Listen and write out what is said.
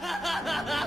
ha ha ha ha